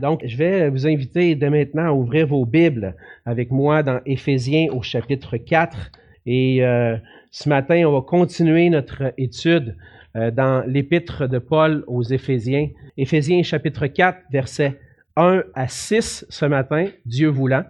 Donc, je vais vous inviter dès maintenant à ouvrir vos Bibles avec moi dans Éphésiens au chapitre 4. Et euh, ce matin, on va continuer notre étude euh, dans l'épître de Paul aux Éphésiens. Éphésiens chapitre 4, versets 1 à 6 ce matin, Dieu voulant.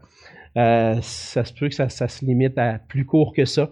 Euh, ça se peut que ça, ça, se limite à plus court que ça.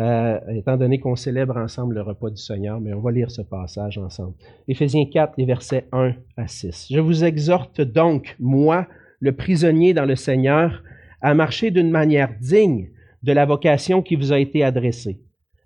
Euh, étant donné qu'on célèbre ensemble le repas du Seigneur, mais on va lire ce passage ensemble. Éphésiens 4, les versets 1 à 6. Je vous exhorte donc, moi, le prisonnier dans le Seigneur, à marcher d'une manière digne de la vocation qui vous a été adressée,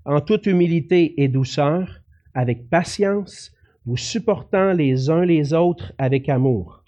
en toute humilité et douceur, avec patience, vous supportant les uns les autres avec amour,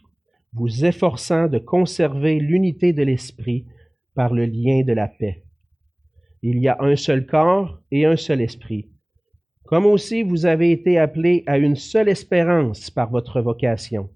vous efforçant de conserver l'unité de l'esprit par le lien de la paix. Il y a un seul corps et un seul esprit. Comme aussi vous avez été appelés à une seule espérance par votre vocation.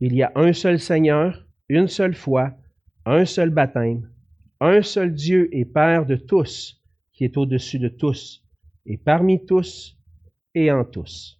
Il y a un seul Seigneur, une seule foi, un seul baptême, un seul Dieu et Père de tous, qui est au-dessus de tous, et parmi tous et en tous.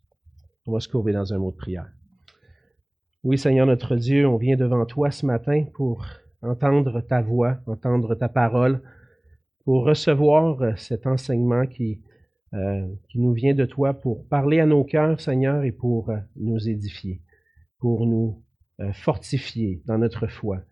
On va se courber dans un mot de prière. Oui, Seigneur notre Dieu, on vient devant toi ce matin pour entendre ta voix, entendre ta parole, pour recevoir euh, cet enseignement qui, euh, qui nous vient de toi, pour parler à nos cœurs, Seigneur, et pour euh, nous édifier, pour nous fortifier dans notre foi,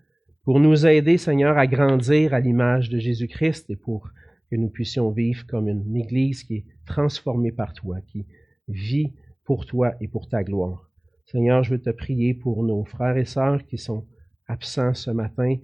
pour nous aider, Seigneur, à grandir à l'image de Jésus-Christ et pour que nous puissions vivre comme une Église qui est transformée par toi, qui vit pour toi et pour ta gloire. Seigneur, je veux te prier pour nos frères et sœurs qui sont absents ce matin,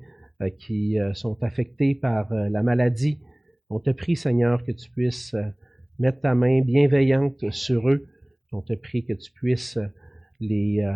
qui euh, sont affectés par euh, la maladie. On te prie, Seigneur, que tu puisses mettre ta main bienveillante sur eux. On te prie que tu puisses les,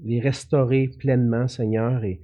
les restaurer pleinement, Seigneur, et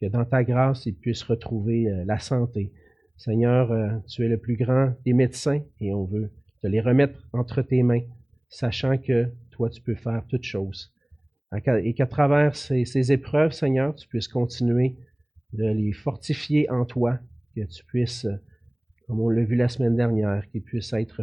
que dans ta grâce, ils puissent retrouver la santé. Seigneur, tu es le plus grand des médecins et on veut te les remettre entre tes mains, sachant que toi, tu peux faire toutes choses. Et qu'à travers ces, épreuves, Seigneur, tu puisses continuer de les fortifier en toi, que tu puisses, comme on l'a vu la semaine dernière, qu'ils puissent être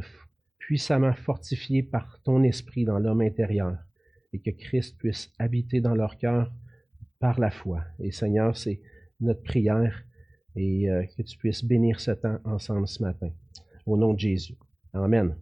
puissamment fortifiés par ton esprit dans l'homme intérieur et que Christ puisse habiter dans leur cœur par la foi. Et Seigneur, c'est notre prière et euh, que tu puisses bénir ce temps ensemble ce matin. Au nom de Jésus. Amen.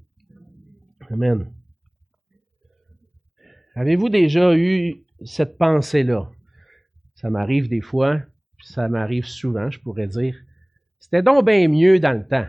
Amen. Avez-vous déjà eu cette pensée-là? Ça m'arrive des fois, ça m'arrive souvent, je pourrais dire. C'était donc bien mieux dans le temps.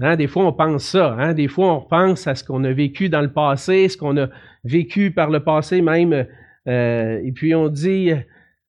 Hein, des fois, on pense ça. Hein? Des fois, on pense à ce qu'on a vécu dans le passé, ce qu'on a vécu par le passé même. Euh, et puis, on dit, il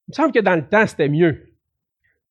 me semble que dans le temps, c'était mieux.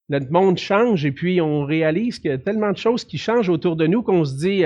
Notre monde change et puis on réalise qu'il y a tellement de choses qui changent autour de nous qu'on se dit,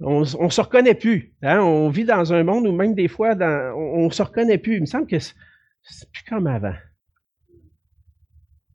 on ne se reconnaît plus. Hein? On vit dans un monde où même des fois, on ne se reconnaît plus. Il me semble que c'est plus comme avant.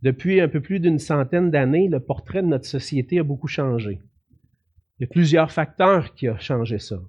Depuis un peu plus d'une centaine d'années, le portrait de notre société a beaucoup changé. Il y a plusieurs facteurs qui ont changé ça.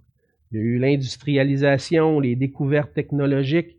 Il y a eu l'industrialisation, les découvertes technologiques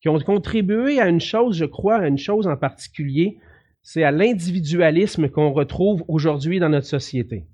qui ont contribué à une chose, je crois, à une chose en particulier, c'est à l'individualisme qu'on retrouve aujourd'hui dans notre société.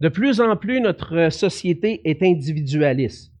De plus en plus, notre société est individualiste.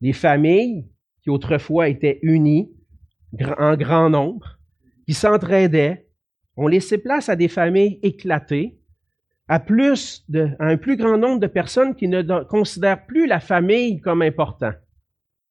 Les familles, qui autrefois étaient unies en grand nombre, qui s'entraidaient, on laissait place à des familles éclatées, à, un plus grand nombre de personnes qui ne considèrent plus la famille comme important.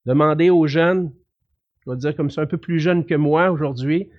Demandez aux jeunes, je vais dire comme ça, un peu plus jeunes que moi aujourd'hui,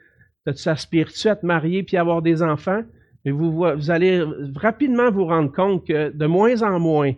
tu aspires-tu à te marier puis avoir des enfants? Mais vous, allez rapidement vous rendre compte que de moins en moins,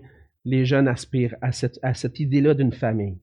les jeunes aspirent à cette idée-là d'une famille.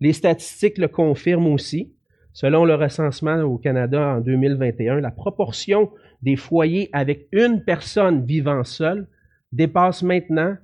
Les statistiques le confirment aussi. Selon le recensement au Canada en 2021, la proportion des foyers avec une personne vivant seule dépasse maintenant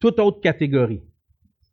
toute autre catégorie.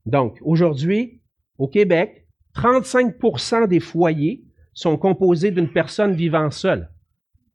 Donc, aujourd'hui, au Québec, 35% des foyers sont composés d'une personne vivant seule.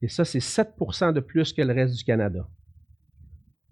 Et ça, c'est 7% de plus que le reste du Canada.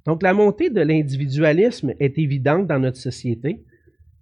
Donc, la montée de l'individualisme est évidente dans notre société,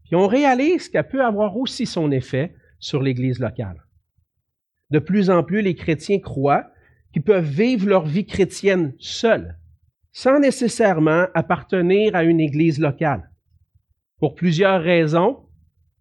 puis on réalise qu'elle peut avoir aussi son effet sur l'Église locale. De plus en plus, les chrétiens croient qu'ils peuvent vivre leur vie chrétienne seuls, sans nécessairement appartenir à une Église locale. Pour plusieurs raisons,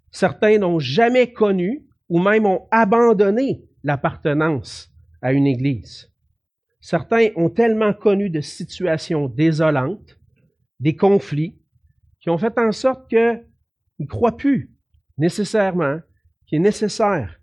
certains n'ont jamais connu ou même ont abandonné l'appartenance à une Église. Certains ont tellement connu de situations désolantes, des conflits, qui ont fait en sorte qu'ils ne croient plus nécessairement qu'il est nécessaire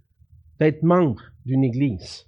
d'être membre d'une Église.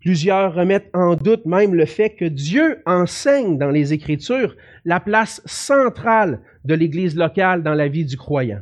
Plusieurs remettent en doute même le fait que Dieu enseigne dans les Écritures la place centrale de l'Église locale dans la vie du croyant.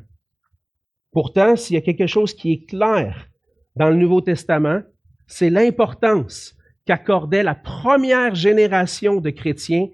Pourtant, s'il y a quelque chose qui est clair dans le Nouveau Testament, c'est l'importance qu'accordait la première génération de chrétiens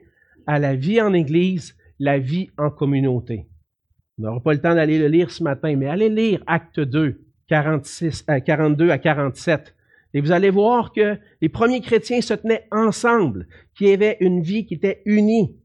à la vie en Église, la vie en communauté. On n'aura pas le temps d'aller le lire ce matin, mais allez lire Acte 2, 46, 42 à 47. Et vous allez voir que les premiers chrétiens se tenaient ensemble, qui avaient une vie qui était unie.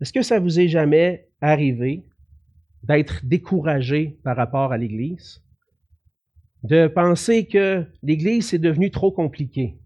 Est-ce que ça vous est jamais arrivé d'être découragé par rapport à l'Église? De penser que l'Église est devenue trop compliquée.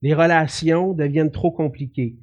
Les relations deviennent trop compliquées.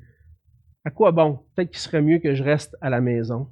À quoi bon? Peut-être qu'il serait mieux que je reste à la maison.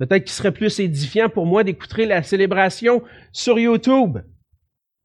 Peut-être qu'il serait plus édifiant pour moi d'écouter la célébration sur YouTube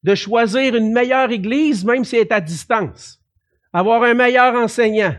de choisir une meilleure église, même si elle est à distance. Avoir un meilleur enseignant,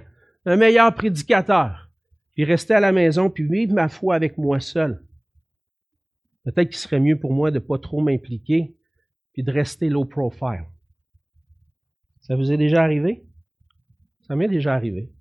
un meilleur prédicateur, puis rester à la maison, puis vivre ma foi avec moi seul. Peut-être qu'il serait mieux pour moi de ne pas trop m'impliquer, puis de rester low profile. Ça vous est déjà arrivé? Ça m'est déjà arrivé.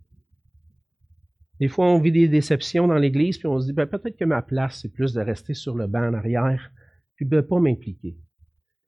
Des fois, on vit des déceptions dans l'Église, puis on se dit, ben, peut-être que ma place, c'est plus de rester sur le banc en arrière, puis de ne pas m'impliquer.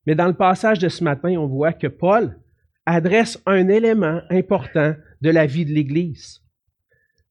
Mais dans le passage de ce matin, on voit que Paul adresse un élément important de la vie de l'Église.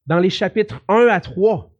Dans les chapitres 1 à 3,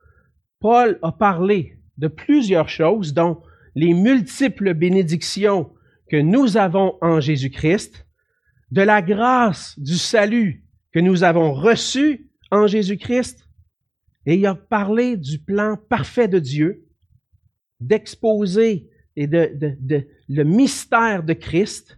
Paul a parlé de plusieurs choses, dont les multiples bénédictions que nous avons en Jésus-Christ, de la grâce du salut que nous avons reçu en Jésus-Christ, et il a parlé du plan parfait de Dieu, d'exposer et de, le mystère de Christ,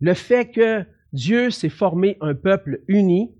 le fait que Dieu s'est formé un peuple uni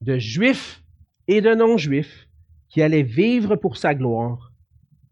de juifs et de non-juifs qui allaient vivre pour sa gloire,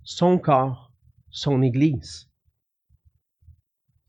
son corps, son Église.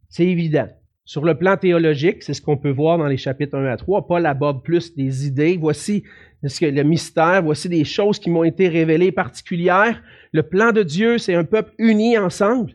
C'est évident. Sur le plan théologique, c'est ce qu'on peut voir dans les chapitres 1 à 3. Paul aborde plus des idées. Voici le mystère, voici des choses qui m'ont été révélées particulières. Le plan de Dieu, c'est un peuple uni ensemble.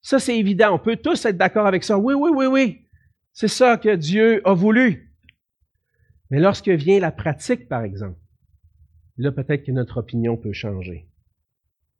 Ça, c'est évident. On peut tous être d'accord avec ça. Oui, oui, oui, oui. C'est ça que Dieu a voulu. Mais lorsque vient la pratique, par exemple, là, peut-être que notre opinion peut changer.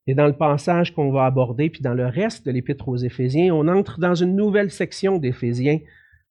Et dans le passage qu'on va aborder, puis dans le reste de l'Épître aux Éphésiens, on entre dans une nouvelle section d'Éphésiens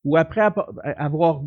où après avoir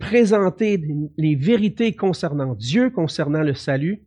présenté les vérités concernant Dieu, concernant le salut,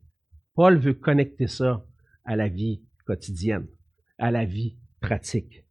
Paul veut connecter ça à la vie quotidienne à la vie pratique.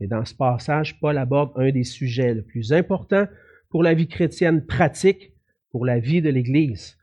Et dans ce passage, Paul aborde un des sujets les plus importants pour la vie chrétienne pratique, pour la vie de l'Église.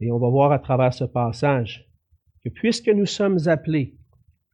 Et on va voir à travers ce passage que puisque nous sommes appelés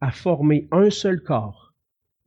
à former un seul corps,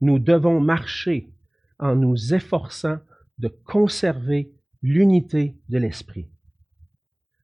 nous devons marcher en nous efforçant de conserver l'unité de l'Esprit.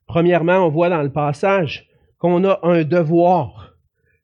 Premièrement, on voit dans le passage qu'on a un devoir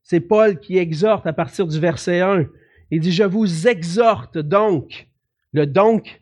c'est Paul qui exhorte à partir du verset 1. Il dit, je vous exhorte donc. Le donc,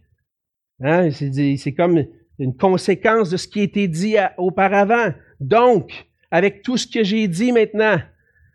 hein, c'est comme une conséquence de ce qui a été dit auparavant. Donc, avec tout ce que j'ai dit maintenant,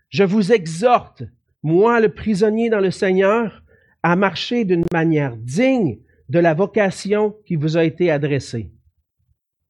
je vous exhorte, moi le prisonnier dans le Seigneur, à marcher d'une manière digne de la vocation qui vous a été adressée.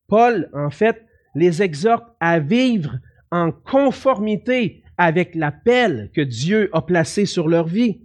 Paul, en fait, les exhorte à vivre en conformité avec l'appel que Dieu a placé sur leur vie.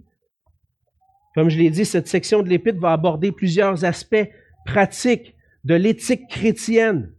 Comme je l'ai dit, cette section de l'Épître va aborder plusieurs aspects pratiques de l'éthique chrétienne.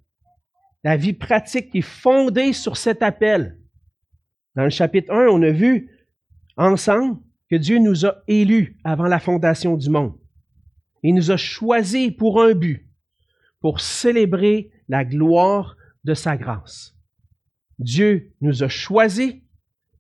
La vie pratique qui est fondée sur cet appel. Dans le chapitre 1, on a vu ensemble que Dieu nous a élus avant la fondation du monde. Il nous a choisis pour un but, pour célébrer la gloire de sa grâce. Dieu nous a choisis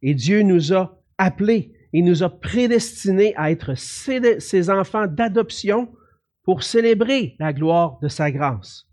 et Dieu nous a appelés, il nous a prédestinés à être ses enfants d'adoption pour célébrer la gloire de sa grâce.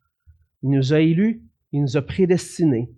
Il nous a élus, il nous a prédestinés,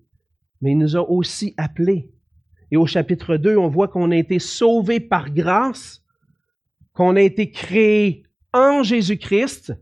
mais il nous a aussi appelés. Et au chapitre 2, on voit qu'on a été sauvés par grâce qu'on a été créé en Jésus-Christ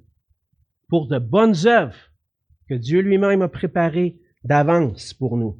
pour de bonnes œuvres que Dieu lui-même a préparées d'avance pour nous.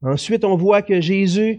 Ensuite, on voit que Jésus,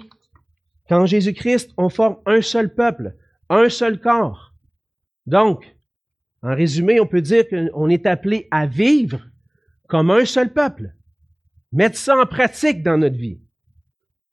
qu'en Jésus-Christ, on forme un seul peuple, un seul corps. Donc, en résumé, on peut dire qu'on est appelé à vivre comme un seul peuple. Mettre ça en pratique dans notre vie.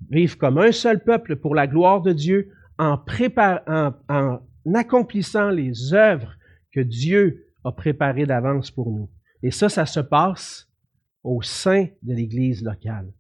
Vivre comme un seul peuple pour la gloire de Dieu en, en, en accomplissant les œuvres que Dieu a préparées d'avance pour nous. Et ça, ça se passe au sein de l'Église locale.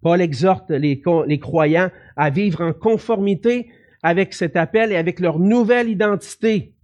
Paul exhorte les, les, croyants à vivre en conformité avec cet appel et avec leur nouvelle identité.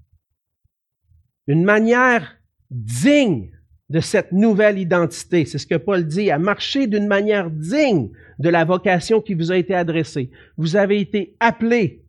Une manière digne de cette nouvelle identité. C'est ce que Paul dit, à marcher d'une manière digne de la vocation qui vous a été adressée. Vous avez été appelés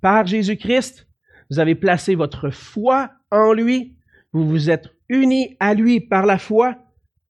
par Jésus-Christ, vous avez placé votre foi en lui, vous vous êtes unis à lui par la foi.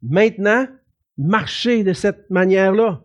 Maintenant, marchez de cette manière-là.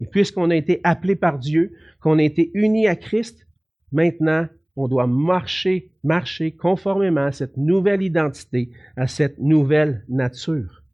Et puisqu'on a été appelé par Dieu, qu'on a été unis à Christ, maintenant, on doit marcher, marcher conformément à cette nouvelle identité, à cette nouvelle nature.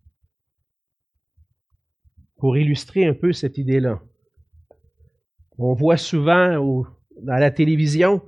Pour illustrer un peu cette idée-là, on voit souvent à la télévision,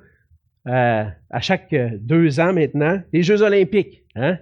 euh, à chaque deux ans maintenant, les Jeux olympiques. Hein?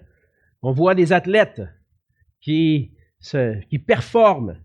On voit des athlètes qui, qui performent.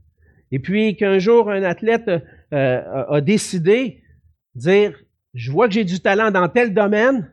Et puis qu'un jour, un athlète euh, a décidé de dire, je vois que j'ai du talent dans tel domaine,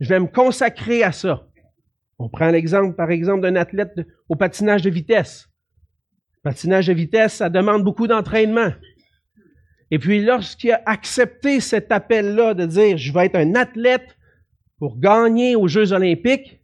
je vais me consacrer à ça. On prend l'exemple, par exemple, d'un athlète au patinage de vitesse. Patinage de vitesse, ça demande beaucoup d'entraînement. Et puis, lorsqu'il a accepté cet appel-là de dire, je vais être un athlète pour gagner aux Jeux olympiques,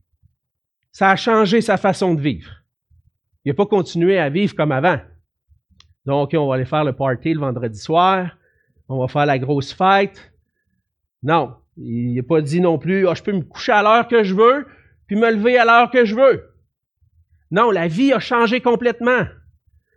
ça a changé sa façon de vivre. Il n'a pas continué à vivre comme avant. Donc, on va aller faire le party le vendredi soir, on va faire la grosse fête, non, il n'a pas dit non plus, ah, je peux me coucher à l'heure que je veux, puis me lever à l'heure que je veux. Non, la vie a changé complètement.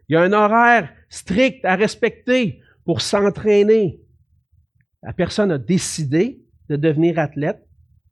Il y a un horaire strict à respecter pour s'entraîner. La personne a décidé de devenir athlète.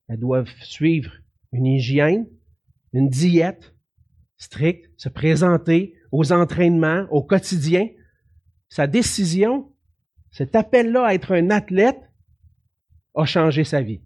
Elle doit suivre une hygiène, une diète stricte, se présenter aux entraînements au quotidien. Sa décision, cet appel-là à être un athlète, a changé sa vie,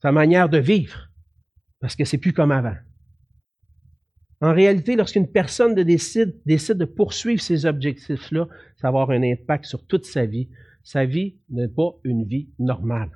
sa manière de vivre, parce que c'est plus comme avant. En réalité, lorsqu'une personne décide, de poursuivre ces objectifs-là, ça va avoir un impact sur toute sa vie. Sa vie n'est pas une vie normale.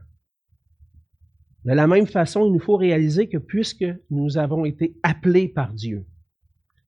De la même façon, il nous faut réaliser que puisque nous avons été appelés par Dieu,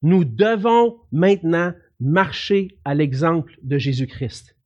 nous devons maintenant marcher à l'exemple de Jésus-Christ.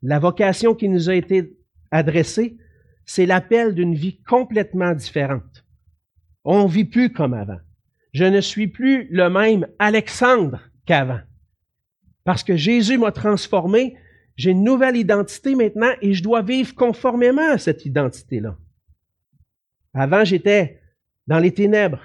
La vocation qui nous a été adressée, c'est l'appel d'une vie complètement différente. On vit plus comme avant. Je ne suis plus le même Alexandre qu'avant. Parce que Jésus m'a transformé, j'ai une nouvelle identité maintenant et je dois vivre conformément à cette identité-là. Avant, j'étais dans les ténèbres.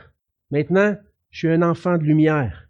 Maintenant, je suis un enfant de lumière.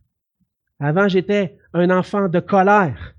Avant, j'étais un enfant de colère.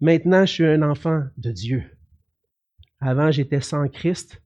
Maintenant, je suis un enfant de Dieu. Avant, j'étais sans Christ.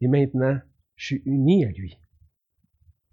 Et maintenant, je suis uni à lui.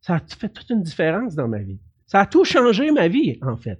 Ça a fait toute une différence dans ma vie. Ça a tout changé ma vie, en fait.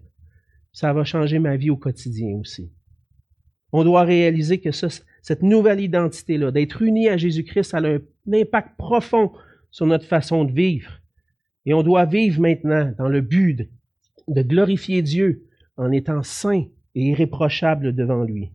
Ça va changer ma vie au quotidien aussi. On doit réaliser que cette nouvelle identité-là, d'être uni à Jésus-Christ, a un impact profond sur notre façon de vivre. Et on doit vivre maintenant dans le but de glorifier Dieu en étant saint et irréprochable devant lui.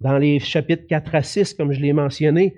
Dans les chapitres 4 à 6, comme je l'ai mentionné,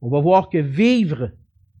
on va voir que vivre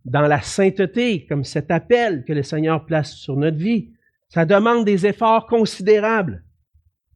dans la sainteté, comme cet appel que le Seigneur place sur notre vie, ça demande des efforts considérables.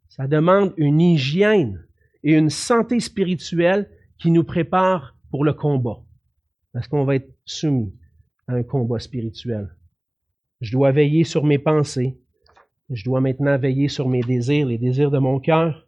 Ça demande une hygiène et une santé spirituelle qui nous prépare pour le combat. Parce qu'on va être soumis à un combat spirituel. Je dois veiller sur mes pensées. Je dois maintenant veiller sur mes désirs, les désirs de mon cœur.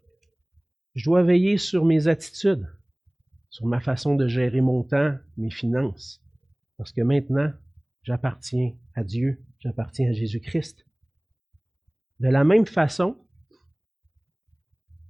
Je dois veiller sur mes attitudes sur ma façon de gérer mon temps, mes finances. Parce que maintenant, j'appartiens à Dieu, j'appartiens à Jésus-Christ. De la même façon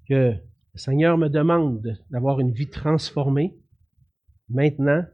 que le Seigneur me demande d'avoir une vie transformée, Maintenant,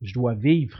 je dois vivre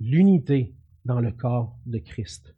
l'unité dans le corps de Christ.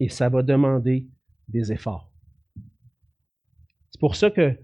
Et ça va demander des efforts. C'est pour ça que,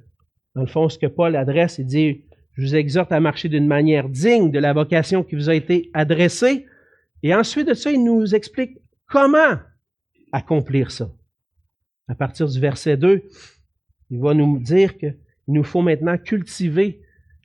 dans le fond, ce que Paul adresse, il dit, je vous exhorte à marcher d'une manière digne de la vocation qui vous a été adressée. Et ensuite de ça, il nous explique comment accomplir ça. À partir du verset 2, il va nous dire qu'il nous faut maintenant cultiver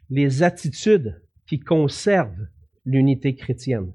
les attitudes qui conservent l'unité chrétienne.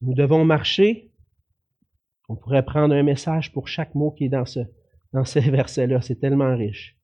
Nous devons marcher. On pourrait prendre un message pour chaque mot qui est dans, ce, dans ces versets-là. C'est tellement riche.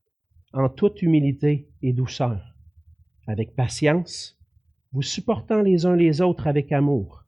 En toute humilité et douceur, avec patience, vous supportant les uns les autres avec amour,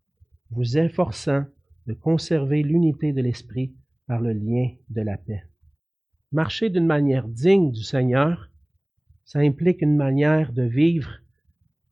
vous efforçant de conserver l'unité de l'esprit par le lien de la paix. Marcher d'une manière digne du Seigneur, ça implique une manière de vivre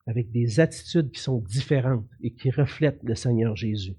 avec des attitudes qui sont différentes et qui reflètent le Seigneur Jésus.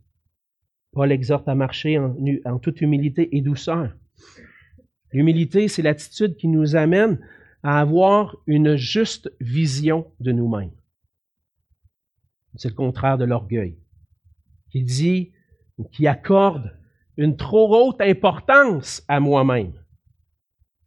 Paul exhorte à marcher en, en toute humilité et douceur. L'humilité, c'est l'attitude qui nous amène à avoir une juste vision de nous-mêmes. C'est le contraire de l'orgueil, qui dit, qui accorde une trop haute importance à moi-même.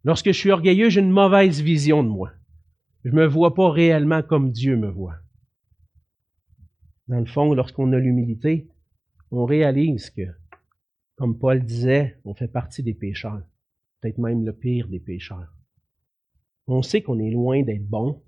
Lorsque je suis orgueilleux, j'ai une mauvaise vision de moi. Je ne me vois pas réellement comme Dieu me voit. Dans le fond, lorsqu'on a l'humilité, on réalise que, comme Paul disait, on fait partie des pécheurs, peut-être même le pire des pécheurs. On sait qu'on est loin d'être bon,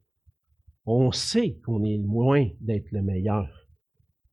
on sait qu'on est loin d'être le meilleur.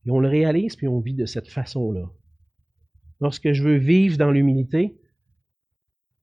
Et on le réalise, puis on vit de cette façon-là. Lorsque je veux vivre dans l'humilité,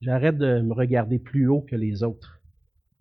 j'arrête de me regarder plus haut que les autres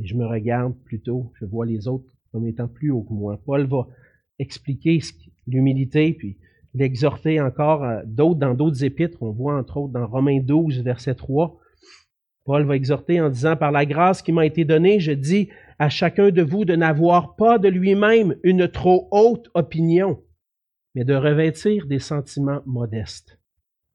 et je me regarde plutôt, je vois les autres comme étant plus haut que moi. Paul va expliquer l'humilité, puis l'exhorter encore d'autres dans d'autres épîtres. On voit entre autres dans Romains 12, verset 3. Paul va exhorter en disant, par la grâce qui m'a été donnée, je dis à chacun de vous de n'avoir pas de lui-même une trop haute opinion, mais de revêtir des sentiments modestes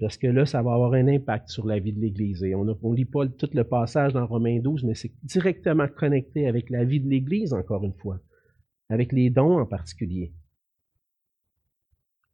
parce que là, ça va avoir un impact sur la vie de l'Église. Et on ne lit pas tout le passage dans Romains 12, mais c'est directement connecté avec la vie de l'Église, encore une fois, avec les dons en particulier.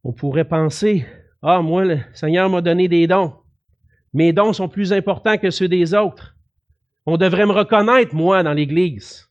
On pourrait penser, ah, moi, le Seigneur m'a donné des dons. Mes dons sont plus importants que ceux des autres. On devrait me reconnaître, moi, dans l'Église.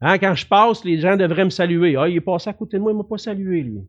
Hein, quand je passe, les gens devraient me saluer. Ah, il est passé à côté de moi, il ne m'a pas salué, lui.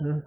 Hein?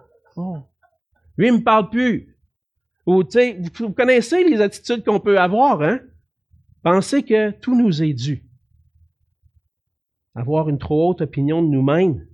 Lui, il me parle plus. Sais, vous connaissez les attitudes qu'on peut avoir, hein? Pensez que tout nous est dû. Avoir une trop haute opinion de nous-mêmes,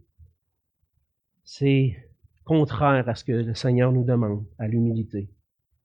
c'est contraire à ce que le Seigneur nous demande, à l'humilité.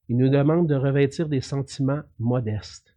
Il nous demande de revêtir des sentiments modestes.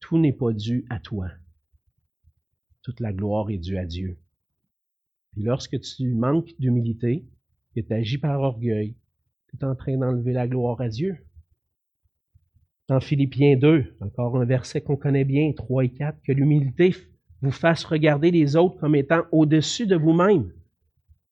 Tout n'est pas dû à toi. Toute la gloire est due à Dieu. Puis lorsque tu manques d'humilité, que tu agis par orgueil, tu es en train d'enlever la gloire à Dieu. Dans Philippiens 2, encore un verset qu'on connaît bien, 3 et 4, que l'humilité vous fasse regarder les autres comme étant au-dessus de vous-même.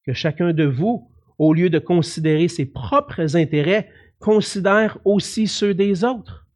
Que chacun de vous, au lieu de considérer ses propres intérêts, considère aussi ceux des autres.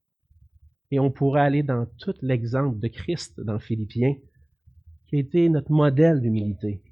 Et on pourrait aller dans tout l'exemple de Christ dans Philippiens, qui a été notre modèle d'humilité.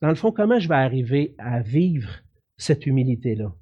Dans le fond, comment je vais arriver à vivre cette humilité-là?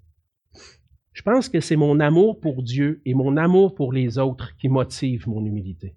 Je pense que c'est mon amour pour Dieu et mon amour pour les autres qui motive mon humilité.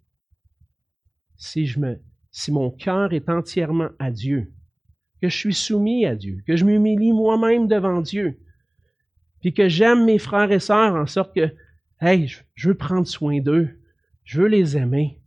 Si, je me, si mon cœur est entièrement à Dieu, que je suis soumis à Dieu, que je m'humilie moi-même devant Dieu, puis que j'aime mes frères et sœurs en sorte que, hey, je veux prendre soin d'eux, je veux les aimer.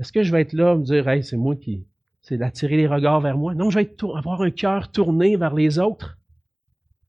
Est-ce que je vais être là, me dire, hey, c'est moi qui, c'est d'attirer les regards vers moi? Non, je vais avoir un cœur tourné vers les autres.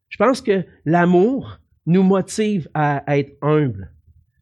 Je pense que l'amour nous motive à, être humble.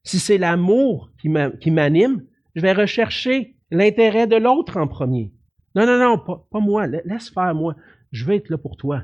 Si c'est l'amour qui m'anime, je vais rechercher l'intérêt de l'autre en premier. Non, non, non, pas, moi. Laisse faire moi. Je veux être là pour toi.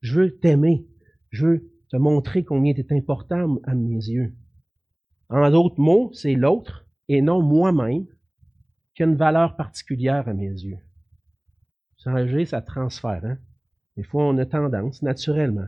Je veux t'aimer. Je veux te montrer combien tu es important à mes yeux. En d'autres mots, c'est l'autre et non moi-même qui a une valeur particulière à mes yeux. Changer, ça transfère. Hein? Des fois, on a tendance, naturellement,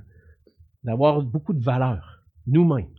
d'avoir beaucoup de valeur, nous-mêmes.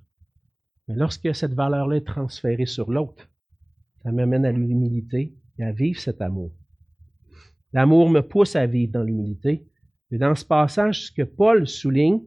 Mais lorsque cette valeur-là est transférée sur l'autre, Ça m'amène à l'humilité et à vivre cet amour. L'amour me pousse à vivre dans l'humilité. Et dans ce passage, ce que Paul souligne,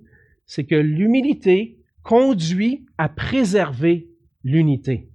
c'est que l'humilité conduit à préserver l'unité.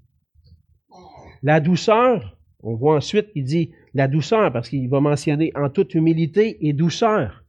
La douceur, on voit ensuite qu'il dit la douceur, parce qu'il va mentionner en toute humilité et douceur.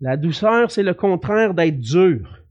La douceur, c'est le contraire d'être dur.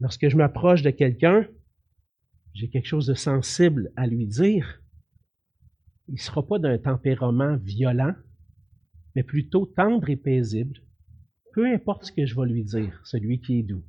Lorsque je m'approche de quelqu'un, j'ai quelque chose de sensible à lui dire, il ne sera pas d'un tempérament violent, mais plutôt tendre et paisible, peu importe ce que je vais lui dire, celui qui est doux.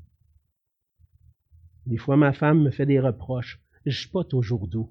Des fois, ma femme me fait des reproches. Je ne suis pas toujours doux.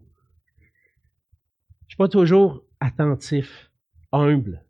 Je ne suis pas toujours attentif, humble.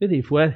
Tu des fois,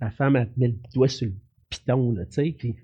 la femme, met le doigt sur le piton, là, tu sais, puis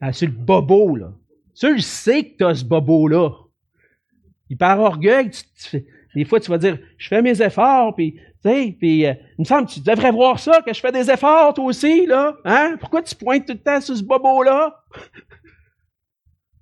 elle sur le bobo, là. Tu le sais que tu as ce bobo-là. Il par orgueil, des fois, tu vas dire, je fais mes efforts, puis, tu sais, puis, euh, il me semble, tu devrais voir ça, que je fais des efforts, toi aussi, là. Hein? Pourquoi tu pointes tout le temps sur ce bobo-là?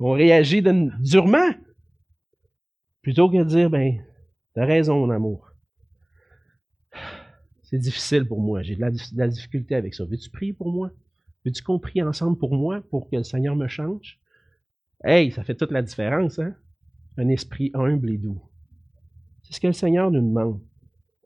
On réagit durement. Plutôt que de dire, ben, t'as raison, mon amour. C'est difficile pour moi. J'ai de, la, difficulté avec ça. Veux-tu prier pour moi? Veux-tu qu'on prie ensemble pour moi, pour que le Seigneur me change? Hey, ça fait toute la différence, hein? Un esprit humble et doux. Ce que le Seigneur nous demande.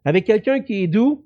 Avec quelqu'un qui est doux,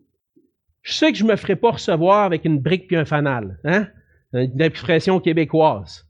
je sais que je ne me ferai pas recevoir avec une brique puis un fanal, hein? Une expression québécoise.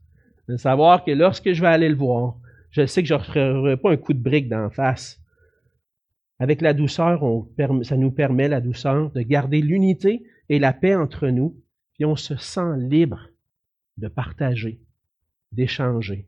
De savoir que lorsque je vais aller le voir, je sais que je ne ferai pas un coup de brique d'en face. Avec la douceur, ça nous permet, la douceur, de garder l'unité et la paix entre nous, puis on se sent libre de partager, d'échanger.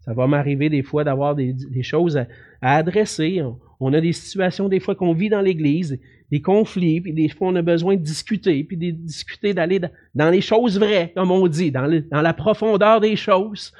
Ça va m'arriver des fois d'avoir des, choses à, adresser. On, a des situations des fois qu'on vit dans l'Église, des conflits, puis des fois on a besoin de discuter, puis de discuter, d'aller dans les choses vraies, comme on dit, dans, la profondeur des choses.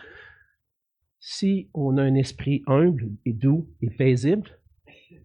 Si on a un esprit humble et doux et paisible,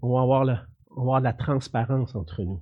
on va avoir, de la transparence entre nous.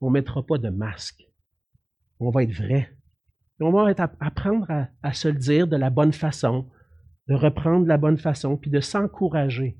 On ne mettra pas de masque. On va être vrai. on va apprendre à, se le dire de la bonne façon, de reprendre la bonne façon, puis de s'encourager.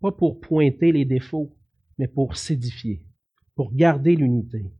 Pas pour pointer les défauts, mais pour s'édifier, pour garder l'unité.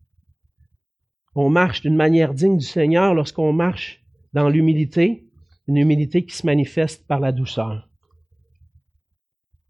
On marche d'une manière digne du Seigneur lorsqu'on marche dans l'humilité, une humilité qui se manifeste par la douceur.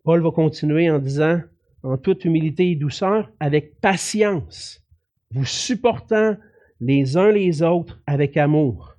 Paul va continuer en disant, en toute humilité et douceur, avec patience, vous supportant les uns les autres avec amour.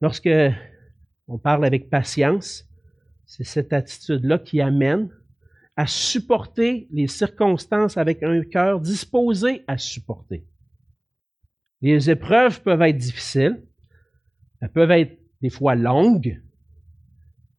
Lorsque on parle avec patience, c'est cette attitude-là qui amène à supporter les circonstances avec un cœur disposé à supporter. Les épreuves peuvent être difficiles, elles peuvent être des fois longues,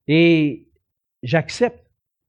et j'accepte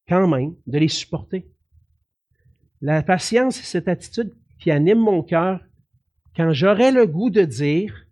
quand même de les supporter. La patience, c'est cette attitude qui anime mon cœur quand j'aurai le goût de dire,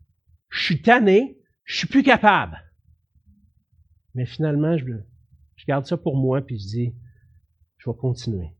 je suis tanné, je suis plus capable. Mais finalement, je, garde ça pour moi, puis je dis, je vais continuer.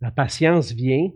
La patience vient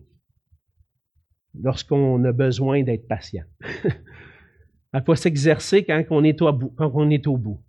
lorsqu'on a besoin d'être patient. Elle peut s'exercer quand on est au bout. Quand on est au bout.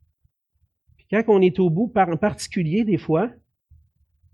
Puis quand on est au bout, en particulier des fois,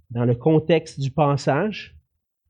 dans le contexte du passage,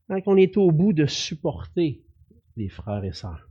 quand on est au bout de supporter les frères et sœurs.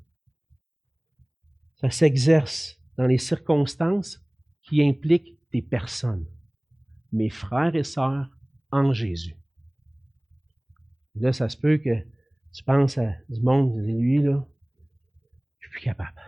Ça s'exerce dans les circonstances qui implique des personnes, mes frères et sœurs en Jésus. Là, ça se peut que tu penses à du monde, lui, là, je suis plus capable.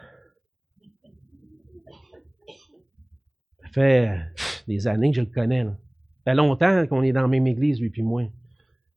Ça fait des années que je le connais. Là. Ça fait longtemps qu'on est dans la même église, lui puis moi,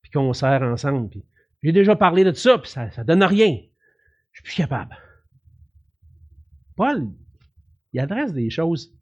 puis qu'on sert ensemble. Puis j'ai déjà parlé de ça, puis ça ne donne rien. Je suis plus capable. Paul, il adresse des choses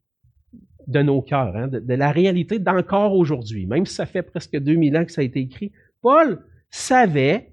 de nos cœurs, hein, de, la réalité d'encore aujourd'hui, même si ça fait presque 2000 ans que ça a été écrit. Paul savait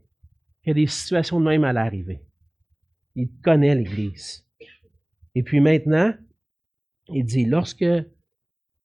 a des situations de même à l'arrivée. Il connaît l'Église. Et puis maintenant, il dit, lorsque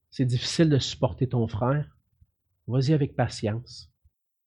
c'est difficile de supporter ton frère, vas-y avec patience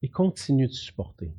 et continue de supporter.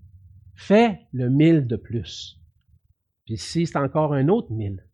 Fais le mille de plus. Puis si c'est encore un autre mille,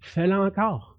fais-le encore.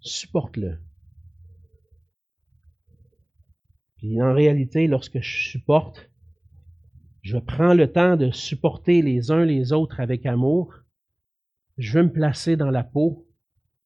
Supporte-le. Puis en réalité, lorsque je supporte, je prends le temps de supporter les uns les autres avec amour, je veux me placer dans la peau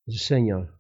du Seigneur.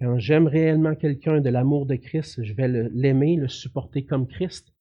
Quand j'aime réellement quelqu'un de l'amour de Christ, je vais l'aimer, le, supporter comme Christ.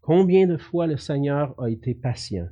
Combien de fois le Seigneur a été patient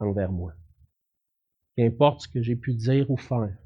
envers moi? Qu'importe ce que j'ai pu dire ou faire,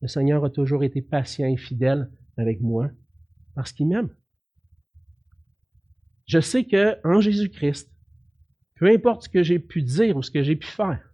le Seigneur a toujours été patient et fidèle avec moi parce qu'il m'aime. Je sais que en Jésus-Christ, peu importe ce que j'ai pu dire ou ce que j'ai pu faire,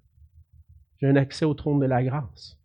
j'ai un accès au trône de la grâce.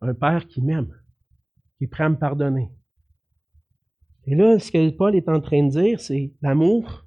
Un Père qui m'aime, qui est prêt à me pardonner. Et là, ce que Paul est en train de dire, c'est l'amour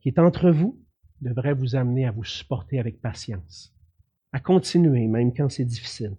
qui est entre vous devrait vous amener à vous supporter avec patience, à continuer même quand c'est difficile.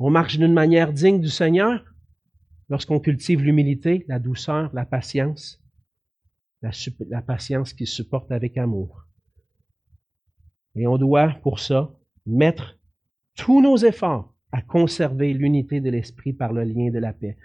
On marche d'une manière digne du Seigneur lorsqu'on cultive l'humilité, la douceur, la patience, la, patience qui supporte avec amour. Et on doit, pour ça, mettre tous nos efforts à conserver l'unité de l'esprit par le lien de la paix.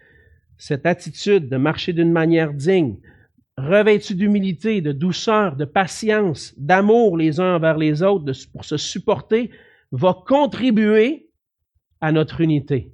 Cette attitude de marcher d'une manière digne, revêtue d'humilité, de douceur, de patience, d'amour les uns envers les autres, pour se supporter, va contribuer à notre unité,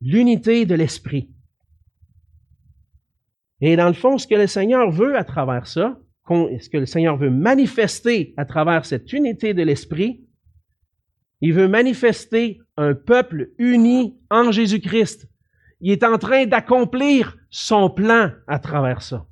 l'unité de l'esprit. Et dans le fond, ce que le Seigneur veut à travers ça, ce que le Seigneur veut manifester à travers cette unité de l'esprit, il veut manifester un peuple uni en Jésus-Christ. Il est en train d'accomplir son plan à travers ça.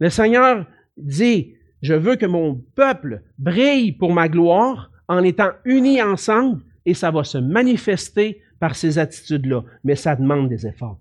Le Seigneur dit, je veux que mon peuple brille pour ma gloire en étant unis ensemble et ça va se manifester par ces attitudes-là, mais ça demande des efforts.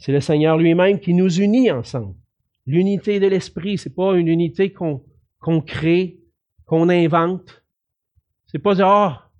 C'est le Seigneur lui-même qui nous unit ensemble. L'unité de l'esprit, c'est pas une unité qu'on crée, qu'on invente. C'est pas ah,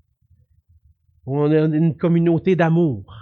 on a une communauté d'amour.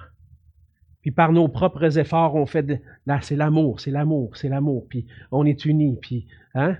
Puis par nos propres efforts, on fait de, là, c'est l'amour, c'est l'amour, c'est l'amour. Puis on est unis. Puis hein,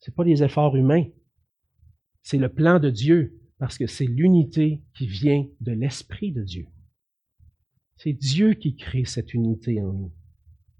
c'est pas des efforts humains. C'est le plan de Dieu, parce que c'est l'unité qui vient de l'Esprit de Dieu. C'est Dieu qui crée cette unité en nous.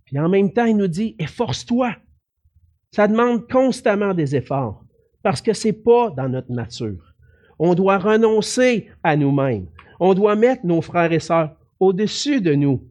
Puis en même temps, il nous dit, efforce-toi. Ça demande constamment des efforts, parce que c'est pas dans notre nature. On doit renoncer à nous-mêmes. On doit mettre nos frères et sœurs au-dessus de nous.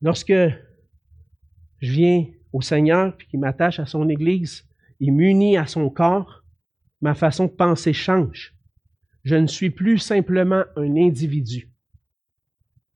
Lorsque je viens au Seigneur puis qu'il m'attache à son Église, il m'unit à son corps, ma façon de penser change. Je ne suis plus simplement un individu.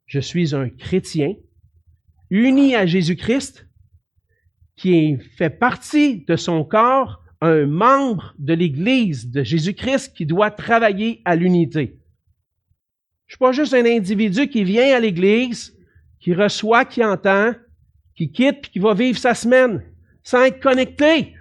Je suis un chrétien uni à Jésus-Christ qui fait partie de son corps, un membre de l'Église de Jésus-Christ qui doit travailler à l'unité. Je suis pas juste un individu qui vient à l'Église, qui reçoit, qui entend, qui quitte, puis qui va vivre sa semaine sans être connecté.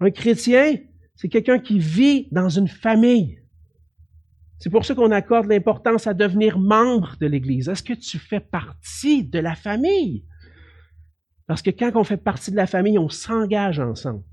Un chrétien, c'est quelqu'un qui vit dans une famille. C'est pour ça qu'on accorde l'importance à devenir membre de l'Église. Est-ce que tu fais partie de la famille? Parce que quand on fait partie de la famille, on s'engage ensemble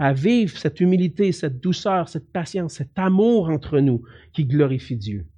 à vivre cette humilité, cette douceur, cette patience, cet amour entre nous qui glorifie Dieu.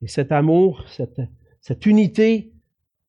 Et cet amour, cette, unité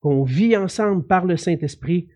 qu'on vit ensemble par le Saint-Esprit,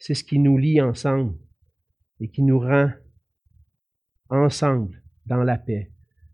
c'est ce qui nous lie ensemble et qui nous rend ensemble dans la paix.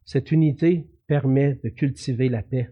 Cette unité permet de cultiver la paix.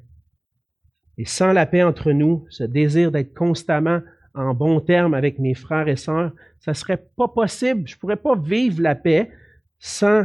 Et sans la paix entre nous, ce désir d'être constamment en bon terme avec mes frères et sœurs, ça serait pas possible. Je pourrais pas vivre la paix sans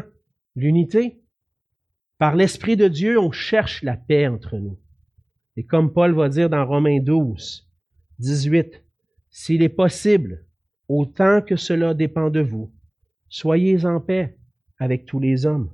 l'unité. Par l'Esprit de Dieu, on cherche la paix entre nous. Et comme Paul va dire dans Romains 12, 18, s'il est possible, autant que cela dépend de vous, soyez en paix avec tous les hommes?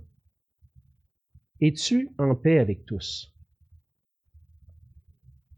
Es-tu en paix avec tous?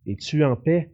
Es-tu en paix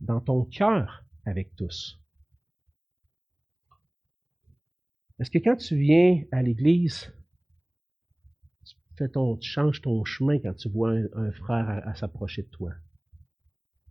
dans ton cœur avec tous? Est-ce que quand tu viens à l'Église, tu, changes ton chemin quand tu vois un, frère à, s'approcher de toi?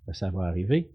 Ben, ça va arriver.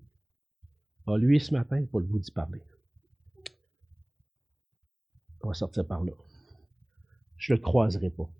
Ah, lui, ce matin, pas le goût d'y parler. On va sortir par là je ne le croiserai pas.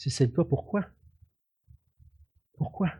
Si c'est le cas, pourquoi? Pourquoi?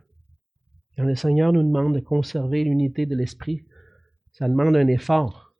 Quand le Seigneur nous demande de conserver l'unité de l'Esprit, ça demande un effort.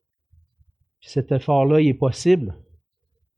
Puis cet effort-là, il est possible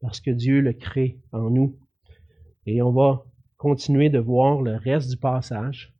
parce que Dieu le crée en nous. Et on va continuer de voir le reste du passage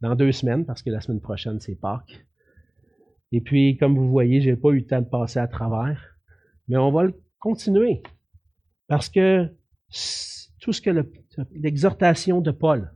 dans deux semaines, parce que la semaine prochaine, c'est Pâques. Et puis, comme vous voyez, je n'ai pas eu le temps de passer à travers, mais on va le continuer. Parce que tout ce que l'exhortation de Paul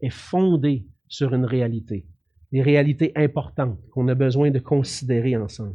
est fondée sur une réalité, des réalités importantes qu'on a besoin de considérer ensemble.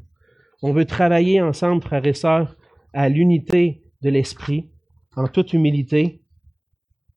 On veut travailler ensemble, frères et sœurs, à l'unité de l'esprit, en toute humilité.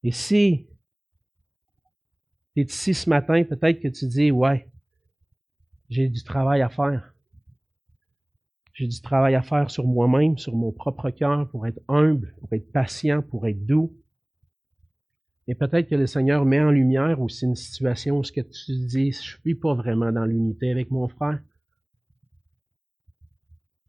Et si tu es ici ce matin, peut-être que tu dis, ouais, j'ai du travail à faire. J'ai du travail à faire sur moi-même, sur mon propre cœur, pour être humble, pour être patient, pour être doux. Et peut-être que le Seigneur met en lumière aussi une situation où ce que tu dis, je ne suis pas vraiment dans l'unité avec mon frère.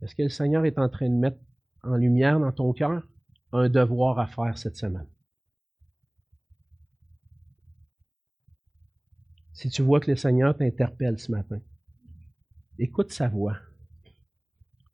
Est-ce que le Seigneur est en train de mettre en lumière dans ton cœur un devoir à faire cette semaine? Si tu vois que le Seigneur t'interpelle ce matin, écoute sa voix.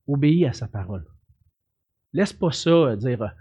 Obéis à sa parole. Laisse pas ça dire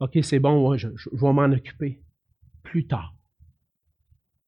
OK, c'est bon, je, je vais m'en occuper plus tard.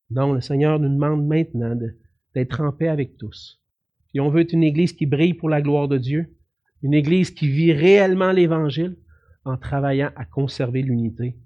Donc, le Seigneur nous demande maintenant d'être en paix avec tous. Et on veut être une Église qui brille pour la gloire de Dieu, une Église qui vit réellement l'Évangile en travaillant à conserver l'unité.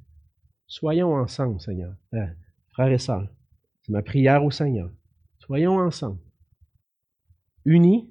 Soyons ensemble, Seigneur. Euh, frères et sœurs, c'est ma prière au Seigneur. Soyons ensemble, unis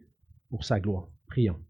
pour sa gloire. Prions.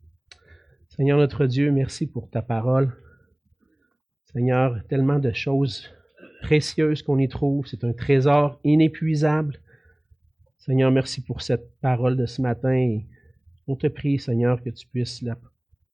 Seigneur notre Dieu, merci pour ta parole. Seigneur, tellement de choses précieuse qu'on y trouve. C'est un trésor inépuisable. Seigneur, merci pour cette parole de ce matin. on te prie, Seigneur, que tu puisses,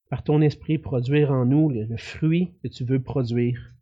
par ton esprit, produire en nous le, fruit que tu veux produire,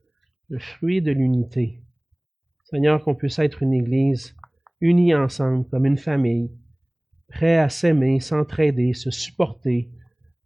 le fruit de l'unité. Seigneur, qu'on puisse être une Église unie ensemble comme une famille, prêt à s'aimer, s'entraider, se supporter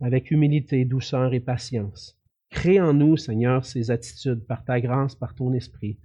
avec humilité, douceur et patience. Crée en nous, Seigneur, ces attitudes par ta grâce, par ton esprit.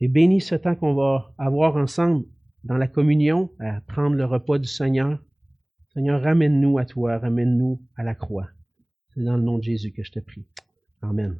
Et bénis ce temps qu'on va avoir ensemble dans la communion, à prendre le repas du Seigneur. Seigneur, ramène-nous à toi, ramène-nous à la croix. C'est dans le nom de Jésus que je te prie. Amen.